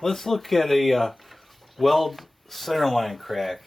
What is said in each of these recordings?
let's look at a uh, weld centerline crack.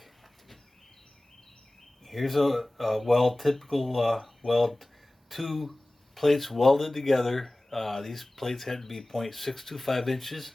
Here's a, a weld, typical uh, weld, two plates welded together. Uh, these plates had to be 0.625 inches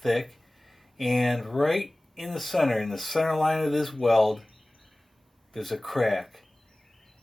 thick. And right in the center, in the center line of this weld, there's a crack.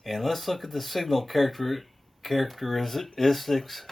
And let's look at the signal character, characteristics.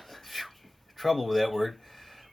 Trouble with that word.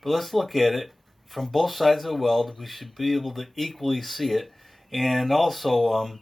But let's look at it from both sides of the weld. We should be able to equally see it. And also, um,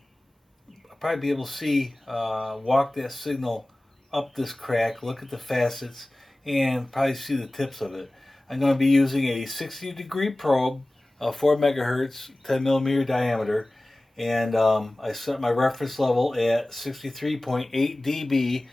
probably be able to see, uh, walk that signal up this crack, look at the facets, and probably see the tips of it. I'm going to be using a 60 degree probe, uh, 4 megahertz, 10 millimeter diameter, and um, I set my reference level at 63.8 dB,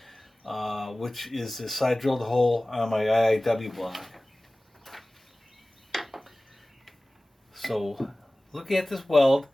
uh, which is the side drilled hole on my IIW block. So, looking at this weld,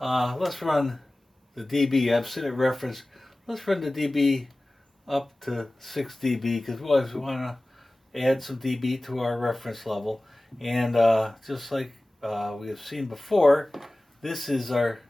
uh, let's run the dB. I'm setting a reference. Let's run the dB up to 6 dB because we always want to add some dB to our reference level. And uh, just like uh, we have seen before, this is our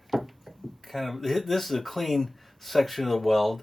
kind of this is a clean section of the weld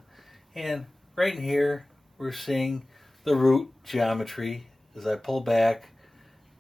and right in here we're seeing the root geometry as I pull back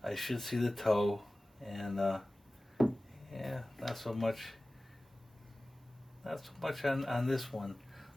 I should see the toe and uh, yeah not so much not so much on, on this one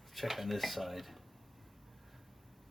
Let's check on this side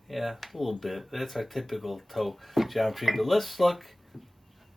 yeah a little bit that's our typical toe geometry but let's look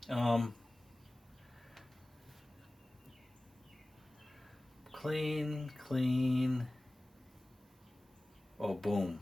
um, clean, clean. Oh, boom.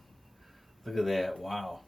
Look at that. Wow.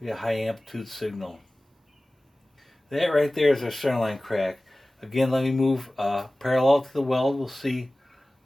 Look at high amplitude signal. That right there is our centerline crack. Again, let me move uh, parallel to the weld. We'll see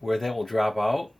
where that will drop out.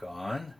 Gone.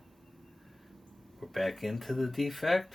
We're back into the defect.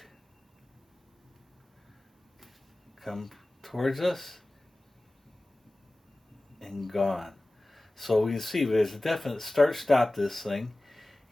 Come towards us. And gone. So we can see there's a definite start stop this thing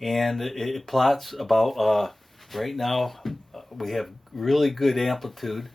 and it, it plots about uh, right now uh, we have really good amplitude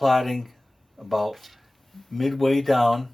plotting about midway down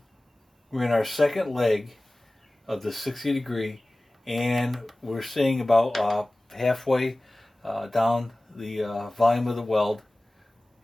we're in our second leg of the 60 degree and we're seeing about uh, halfway uh, down the uh, volume of the weld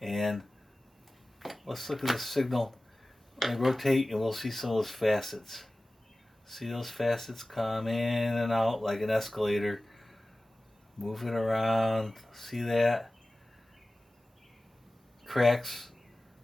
and let's look at the signal I rotate and we'll see some of those facets See those facets come in and out like an escalator. Moving around. See that? Cracks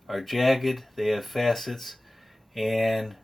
are jagged. They have facets. And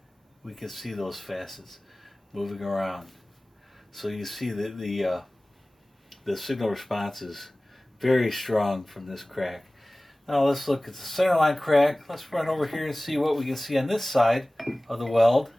we can see those facets moving around. So you see that the, uh, the signal response is very strong from this crack. Now let's look at the centerline crack. Let's run over here and see what we can see on this side of the weld.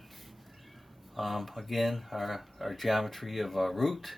Um, again, our, our geometry of our root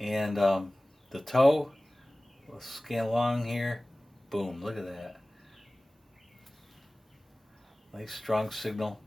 and um, the toe. Let's scan along here. Boom, look at that. Nice strong signal.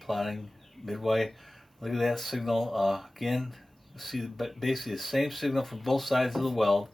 Plotting midway. Look at that signal. Uh, again, see basically the same signal from both sides of the weld.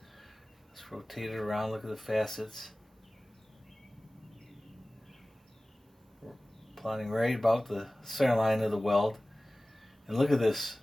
Let's rotate it around. Look at the facets. plotting right about the center line of the weld. And look at this.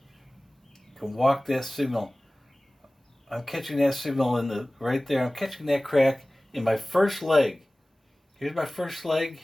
You can walk that signal. I'm catching that signal in the right there. I'm catching that crack in my first leg. Here's my first leg.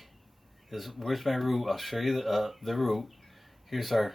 Is where's my root? I'll show you the uh, the root. Here's our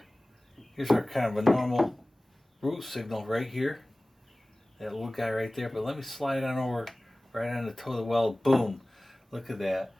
here's our kind of a normal root signal right here. That little guy right there. But let me slide on over right on the toe of the weld. Boom. Look at that.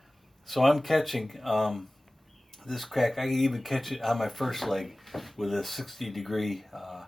So I'm catching um, this crack, I can even catch it on my first leg with a 60 degree, uh,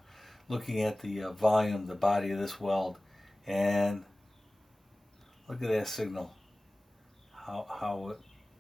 looking at the uh, volume, the body of this weld, and look at that signal. How, how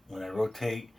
when I rotate,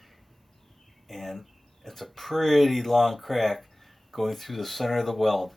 and it's a pretty long crack going through the center of the weld.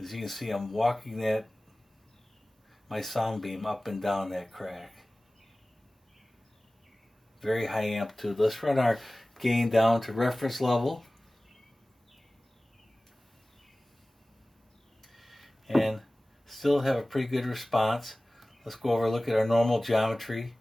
As you can see, I'm walking that, my sound beam up and down that crack. Very high amplitude. Let's run our gain down to reference level. And still have a pretty good response. Let's go over look at our normal geometry.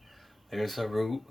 There's a root.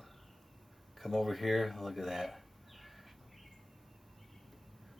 Come over here. Look at that.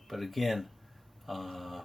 But again, uh,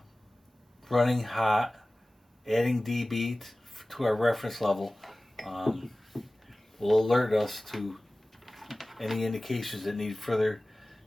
running hot, adding dB to our reference level um, will alert us to any indications that need further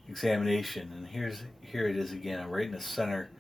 examination. And here's here it is again. I'm right in the center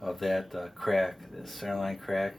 of that uh, crack, the centerline crack,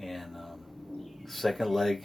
and um, second leg.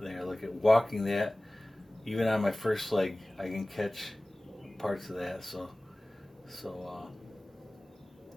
There, look at walking that. Even on my first leg, I can catch parts of that. So, so uh,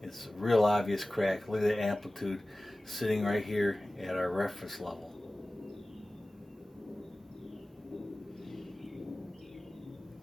it's a real obvious crack. Look at the amplitude sitting right here at our reference level.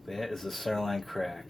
That is a centerline crack.